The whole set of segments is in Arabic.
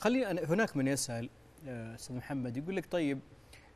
خلي أنا هناك من يسأل آه، أستاذ محمد يقول لك طيب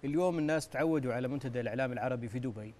اليوم الناس تعودوا على منتدى الإعلام العربي في دبي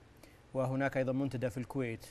وهناك أيضا منتدى في الكويت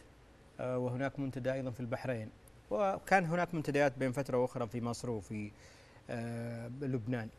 آه، وهناك منتدى أيضا في البحرين وكان هناك منتديات بين فترة وأخرى في مصر وفي آه، لبنان.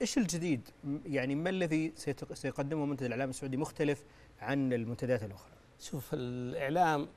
إيش الجديد؟ يعني ما الذي سيقدمه منتدى الإعلام السعودي مختلف عن المنتديات الأخرى؟ شوف الإعلام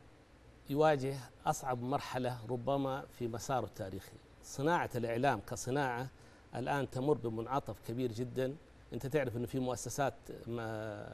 يواجه أصعب مرحلة ربما في مساره التاريخي. صناعة الإعلام كصناعة الآن تمر بمنعطف كبير جدا. أنت تعرف أنه في مؤسسات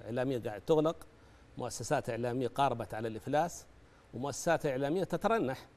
إعلامية قاعد تغلق مؤسسات إعلامية قاربت على الإفلاس ومؤسسات إعلامية تترنح.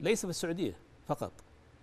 ليس في السعودية فقط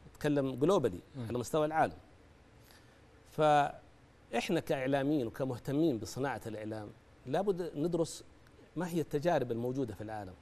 نتكلم جلوبالي. على مستوى العالم. فإحنا كإعلاميين وكمهتمين بصناعة الإعلام لابد ندرس ما هي التجارب الموجودة في العالم.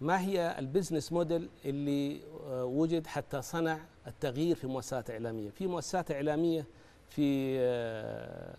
ما هي ال business model اللي آه، وجد حتى صنع التغيير في مؤسسات إعلامية؟ في مؤسسات إعلامية في آه،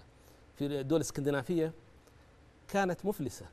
في الدول الإسكندنافية كانت مفلسة.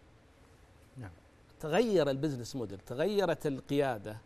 نعم. تغير ال business model تغيرت القيادة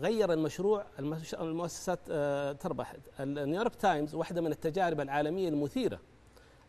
غير المشروع المش- المؤسسات آه، تربح. النيويورك تايمز واحدة من التجارب العالمية المثيرة.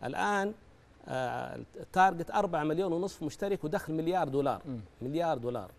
الآن التارجت أربعة مليون ونصف مشترك ودخل مليار دولار. مليار دولار.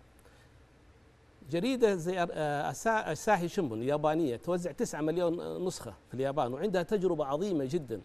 جريدة زي آه، أسا- أساهي شنبون اليابانية توزع 9 مليون نسخة في اليابان وعندها تجربة عظيمة جدا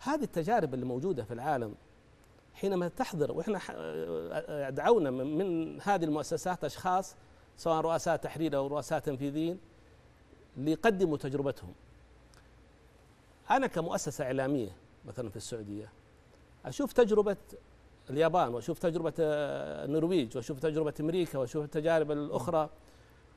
هذه التجارب اللي موجودة في العالم حينما تحضر وإحنا آه، دعونا من هذه المؤسسات أشخاص سواء رؤساء تحرير أو رؤساء تنفيذيين ليقدموا تجربتهم. أنا كمؤسسة إعلامية مثلا في السعودية أشوف تجربة اليابان وأشوف تجربة آه، النرويج وأشوف تجربة أمريكا وأشوف التجارب الأخرى.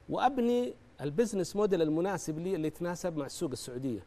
وأبني ال business model المناسب لي اللي يتناسب مع السوق السعودية.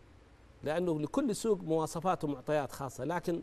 لأنه لكل سوق مواصفات ومعطيات خاصة. لكن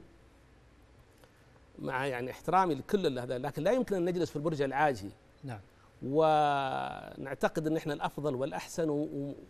مع يعني احترامي لكل هذا لكن لا يمكن أن نجلس في البرج العاجي. نعم. ونعتقد أن إحنا الأفضل والأحسن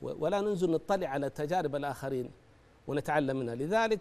ولا ننزل نطلع على تجارب الآخرين ونتعلم منها. لذلك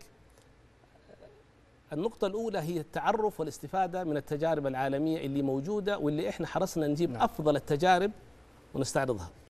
النقطة الأولى هي التعرف والاستفادة من التجارب العالمية اللي موجودة واللي إحنا حرصنا نجيب نعم. أفضل التجارب ونستعرضها